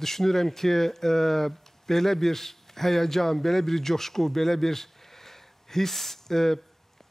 Düşünürəm ki, e, belə bir həyəcan, belə bir coşqu, belə bir hiss e,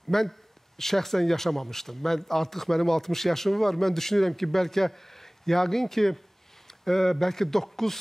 mən şəxsən yaşamamışdım. Mən artıq mənim 60 yaşım var. Mən düşünürəm ki, bəlkə yəqin ki, e, bəlkə 9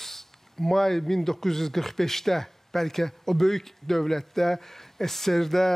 may 1945-də, bəlkə o böyük dövlətdə, SSR-də,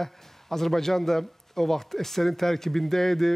Azərbaycan da o vaxt SSR-in tərkibində idi.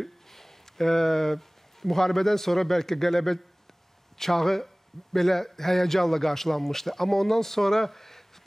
E, müharibədən sonra bəlkə qələbə çağı belə həyəcanla qarşılanmışdı. Amma ondan sonra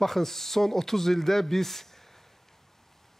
baxın son 30 ildə biz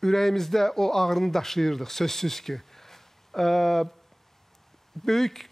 ürəyimizdə o ağrını daşıyırdıq sözsüz ki. Böyük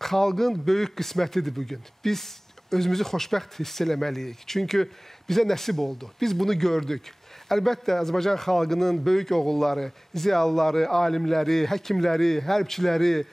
xalqın böyük qismətidir bu gün. Biz özümüzü xoşbəxt hiss eləməliyik. Çünki bizə nəsib oldu. Biz bunu gördük. Əlbəttə Azərbaycan xalqının böyük oğulları, ziyalıları, alimləri, həkimləri, hərbçiləri,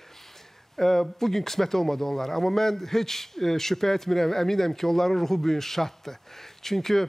bu gün qismət olmadı onlara. Amma mən heç şübhə etmirəm, əminəm ki, onların ruhu bu gün şaddır. Çünki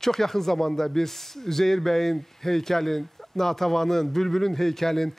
çox yaxın zamanda biz Üzeyir bəyin heykəlin, Natavanın, Bülbülün heykəlin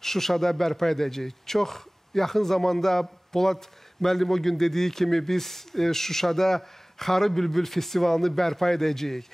Şuşada bərpa edəcəyik. Çox yaxın zamanda Polad müəllim o gün dediyi kimi biz Şuşada Xarı Bülbül festivalını bərpa edəcəyik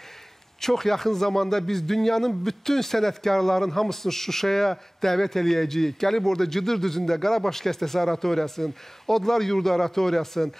çox yaxın zamanda biz dünyanın bütün sənətkarların hamısını Şuşaya dəvət eləyəcəyik. Gəlib orada Cıdır düzündə Qarabaş kəstəsi oratoriyasını, Odlar yurdu oratoriyasını,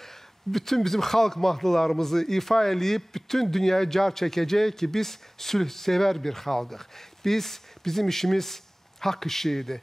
bütün bizim xalq mahnılarımızı ifa eləyib bütün dünyaya car çəkəcək ki, biz sülh sevər bir xalqıq. Biz bizim işimiz haqq işi idi.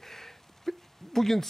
Bu gün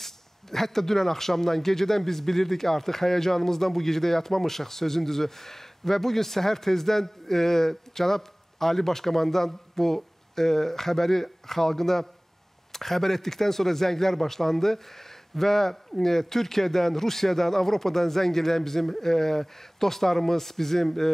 hətta dünən axşamdan, gecədən biz bilirdik artıq həyəcanımızdan bu gecədə yatmamışıq sözün düzü. Və bu gün səhər tezdən e, cənab Ali Başkomandan bu e, xəbəri xalqına xəbər etdikdən sonra zənglər başlandı və e, Türkiyədən, Rusiyadan, Avropadan zəng eləyən bizim e, dostlarımız, bizim e,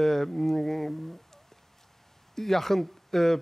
yaxın e,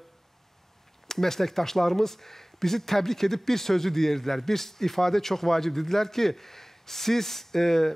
məsləkdaşlarımız bizi təbrik edib bir sözü deyirdilər. Bir ifadə çox vacib dedilər ki, siz e,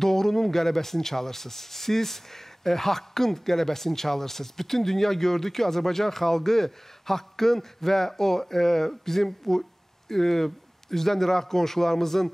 doğrunun qələbəsini çalırsınız. Siz e, haqqın qələbəsini çalırsınız. Bütün dünya gördü ki, Azərbaycan xalqı haqqın və o e, bizim bu e, üzdən iraq qonşularımızın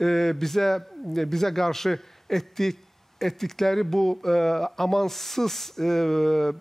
e, bizə bizə qarşı etdik etdikləri bu e, amansız e,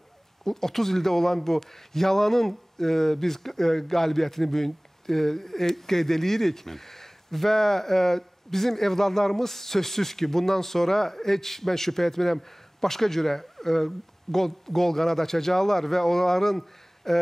30 ildə olan bu yalanın e, biz e, qalibiyyətini bu gün e, qeyd eləyirik. Mən. Və e, bizim evladlarımız sözsüz ki, bundan sonra heç mən şübhə etmirəm başqa cürə e, qol, qol qanad açacaqlar və onların e,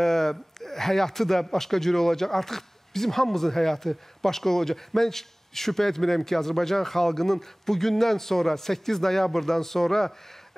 həyatı da başqa cürə olacaq. Artıq bizim hamımızın həyatı başqa olacaq. Mən şübhə etmirəm ki, Azərbaycan xalqının bugündən sonra 8 noyabrdan sonra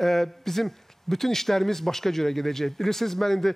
e, bizim bütün işlərimiz başqa cürə gedəcək. Bilirsiniz, mən indi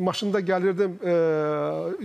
maşında gəlirdim, e,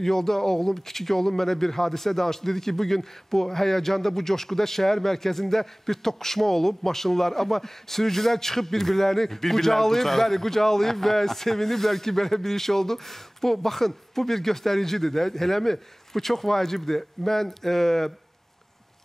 yolda oğlum, kiçik oğlum mənə bir hadisə danışdı. Dedi ki, bugün bu həyəcanda, bu coşquda şəhər mərkəzində bir toqquşma olub, maşınlar. Amma sürücülər çıxıb bir-birlərini qucaqlayıb, bəli, qucaqlayıb və seviniblər ki, belə bir iş oldu. Bu, baxın, bu bir göstəricidir də, eləmi? Bu çox vacibdir. Mən e,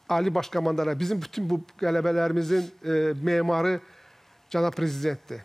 Ali Baş Komandara, bizim bütün bu qələbələrimizin e, memarı cənab prezidentdir.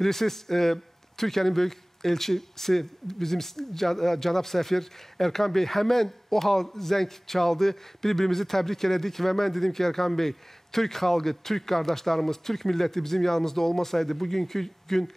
Bilirsiniz, e, Türkiyənin böyük elçisi bizim cənab səfir Erkan bəy həmən o hal zəng çaldı. Bir-birimizi təbrik elədik və mən dedim ki, Erkan bəy, Türk xalqı, Türk qardaşlarımız, Türk milləti bizim yanımızda olmasaydı bugünkü gün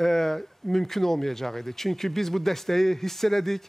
e, mümkün olmayacaq idi. Çünki biz bu dəstəyi hiss elədik.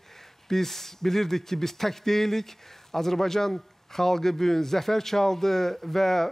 Biz bilirdik ki, biz tək deyilik. Azərbaycan xalqı bu gün zəfər çaldı və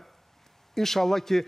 inşallah ki,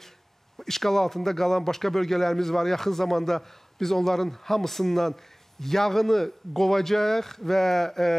işğal altında qalan başqa bölgələrimiz var. Yaxın zamanda biz onların hamısından yağını qovacaq və e,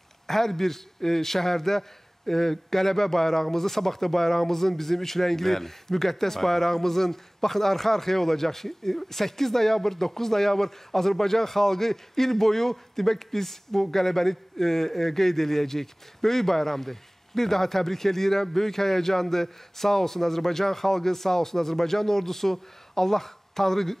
hər bir e, şəhərdə e, qələbə bayrağımızı, sabah da bayrağımızın bizim üç rəngli Bəli. müqəddəs bayrağımızın baxın arxa-arxaya olacaq. 8 e, noyabr, 9 noyabr Azərbaycan xalqı il boyu demək biz bu qələbəni e, e, qeyd eləyəcəyik. Böyük bayramdır. Bir daha təbrik eləyirəm. Böyük həyəcandır. Sağ olsun Azərbaycan xalqı, sağ olsun Azərbaycan ordusu. Allah Tanrı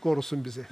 qorusun bizi.